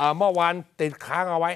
อ่าเมื่อวานติดค้างเอาไว้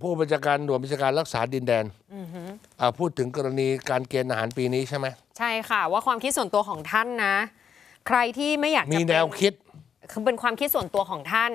ผู้บัญชาการหน่วยบัญชาการรักษาดินแดนอ่าพูดถึงกรณีการเกณฑ์อาหารปีนี้ใช่ไหมใช่ค่ะ ว่าความคิดส่วนตัวของท่านนะ ใครที่ไม่อยากจะมีเป็นแนวคิด คือเป็นความคิดส่วนตัวของท่าน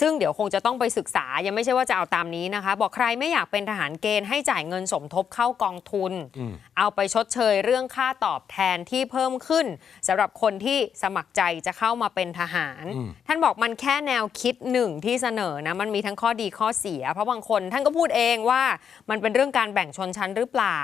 ซึ่งเดี๋ยวคงจะต้องไปศึกษายังไม่ใช่ว่าจะเอาตามนี้นะคะ บอกใครไม่อยากเป็นทหารเกณฑ์ให้จ่ายเงินสมทบเข้ากองทุน เอาไปชดเชยเรื่องค่าตอบแทนที่เพิ่มขึ้นสำหรับคนที่สมัครใจจะเข้ามาเป็นทหาร ท่านบอกมันแค่แนวคิดหนึ่งที่เสนอนะมันมีทั้งข้อดีข้อเสีย เพราะบางคนท่านก็พูดเองว่ามันเป็นเรื่องการแบ่งชนชั้นหรือเปล่า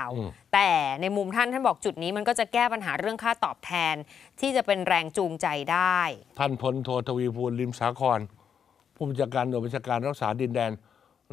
แต่ในมุมท่านท่านบอกจุดนี้มันก็จะแก้ปัญหาเรื่องค่าตอบแทนที่จะเป็นแรงจูงใจได้ ท่านพลโททวีภูลริมสาคร ผู้บัญชาการหน่วยบัญชาการรักษาดินแดน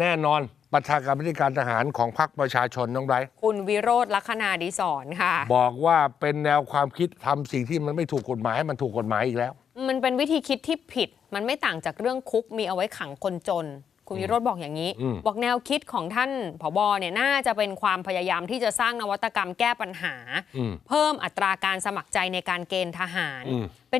แน่นอนประธานการบริการทหารของพรรคประชาชนน้องไบรท์คุณวิโรธลัคนาดิศรค่ะ บอกว่าเป็นแนวความคิดทำสิ่งที่มันไม่ถูกกฎหมายให้มันถูกกฎหมายอีกแล้ว มันเป็นวิธีคิดที่ผิด มันไม่ต่างจากเรื่องคุกมีเอาไว้ขังคนจน คุณวิโรธบอกอย่างนี้อืมบอกแนวคิดของท่านผบเนี่ยน่าจะเป็นความพยายามที่จะสร้างนวัตกรรมแก้ปัญหาอืมเพิ่มอัตราการสมัครใจในการเกณฑ์ทหารอืมเป็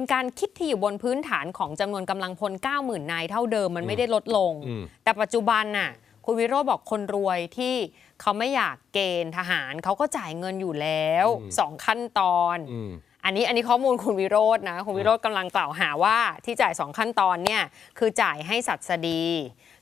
นการคิดที่อยู่บนพื้นฐานของจำนวนกำลังพล 90,000 นายเท่าเดิมมันไม่ได้ลดลงอืมแต่ปัจจุบันน่ะคุณวิโรธบอกคนรวยที่เขาไม่อยากเกณฑ์ทหาร เขาก็จ่ายเงินอยู่แล้วสองขั้นตอนอืมอันนี้อันนี้ข้อมูลคุณวิโรจน์นะคุณวิโรจน์กำลังกล่าวหาว่าที่จ่าย2ขั้นตอนเนี่ยคือจ่ายให้สัตว์สดี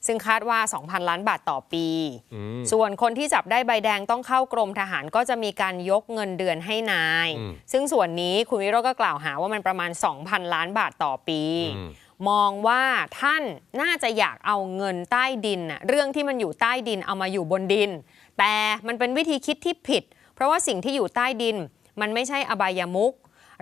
ซึ่งคาดว่า 2,000 ล้านบาทต่อปีอืมส่วนคนที่จับได้ใบแดงต้องเข้ากรมทหารก็จะมีการยกเงินเดือนให้นายอืมซึ่งส่วนนี้คุณวิโรจน์ก็กล่าวหาว่ามันประมาณ 2,000 ล้านบาทต่อปีอืมมองว่าท่านน่าจะอยากเอาเงินใต้ดินน่ะเรื่องที่มันอยู่ใต้ดินเอามาอยู่บนดิน แต่มันเป็นวิธีคิดที่ผิด เพราะว่าสิ่งที่อยู่ใต้ดิน มันไม่ใช่อบายมุก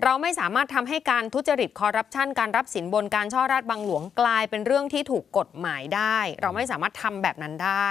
เราไม่สามารถทำให้การทุจริตคอร์รัปชันการรับสินบนการช่อราชบังหลวงกลายเป็นเรื่องที่ถูกกฎหมายได้ เราไม่สามารถทำแบบนั้นได้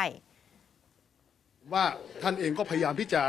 ว่าท่านเองก็พยายามที่จะ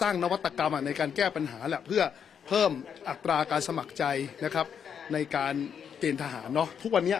สร้างนวัตกรรมในการแก้ปัญหาแหละเพื่อเพิ่มอัตราการสมัครใจนะครับ ในการเกณฑ์ทหารเนาะทุกวันนี้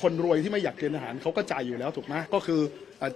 คนรวยที่ไม่อยากเกณฑ์ทหารเขาก็จ่ายอยู่แล้วถูกไหมก็คือ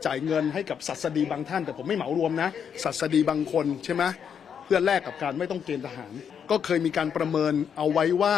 จ่ายเงินให้กับสัสดีบางท่านแต่ผมไม่เหมารวมนะสัสดีบางคนใช่ไหมเพื่อแลกกับการไม่ต้องเกณฑ์ทหาร ก็เคยมีการประเมินเอาไว้ว่า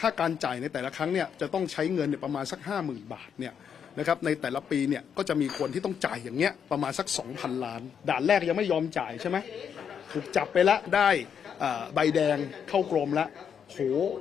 ถ้าการจ่ายในแต่ละครั้งเนี่ยจะต้องใช้เงินเนี่ยประมาณสัก 50,000 บาทเนี่ยนะครับในแต่ละปีเนี่ยก็จะมีคนที่ต้องจ่ายอย่างเงี้ยประมาณสัก 2,000 ล้าน ด่านแรกยังไม่ยอมจ่ายใช่ไหมถูกจับไปแล้วได้ใบแดงเข้ากรมแล้วโห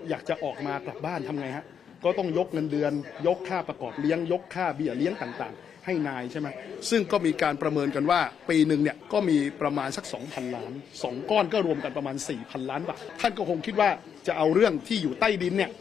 อยากจะออกมากลับบ้านทำไงฮะ ก็ต้องยกเงินเดือน ยกค่าประกอบเลี้ยง ยกค่าเบี้ยเลี้ยงต่างๆ ให้นายใช่ไหมซึ่งก็มีการประเมินกันว่าปีหนึ่งเนี่ยก็มีประมาณสัก 2,000 ล้านสองก้อนก็รวมกันประมาณ 4,000 ล้านบาทท่านก็คงคิดว่าจะเอาเรื่องที่อยู่ใต้ดินเนี่ย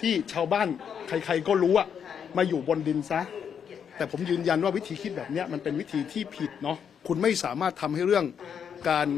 ที่ชาวบ้านใครๆก็รู้อะมาอยู่บนดินซะแต่ผมยืนยันว่าวิธีคิดแบบนี้มันเป็นวิธีที่ผิดเนาะคุณไม่สามารถทำให้เรื่องการ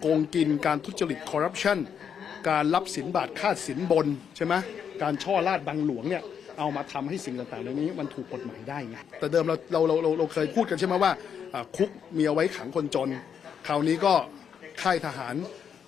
โกงกินการทุจริตคอร์รัปชันการรับสินบาทคาดสินบนใช่ไหม การช่อราดบังหลวงเนี่ยเอามาทำให้สิ่งต่างๆเหล่านี้มันถูกกฎหมายได้ไงแต่เดิมเราเราเราเราเคยพูดกันใช่ไหมว่าคุกมีเอาไว้ขังคนจน คราวนี้ก็ค่ายทหาร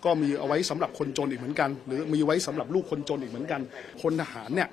ก็มีเอาไว้สำหรับคนจนอีกเหมือนกัน หรือมีไว้สำหรับลูกคนจนอีกเหมือนกันคนทหารเนี่ย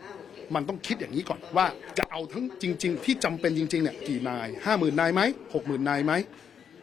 มันต้องคิดอย่างนี้ก่อนว่าจะเอาทั้งจริง ๆ ที่จำเป็นจริงๆเนี่ยกี่นายห้าหมื่นนายไหมหกหมื่นนายไหม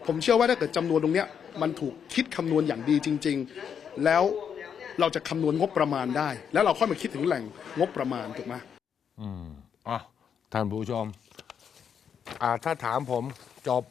ผมเชื่อว่าถ้าเกิดจำนวนตรงเนี้ยมันถูกคิดคำนวณอย่างดีจริง ๆ แล้ว เราจะคำนวณงบประมาณได้ แล้วเราค่อยมาคิดถึงแหล่งงบประมาณถูกไหมอะท่านผู้ชม อ่าถ้าถามผมจบ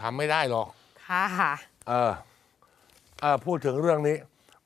ทำไม่ได้หรอก ค่ะ เออเออพูดถึงเรื่องนี้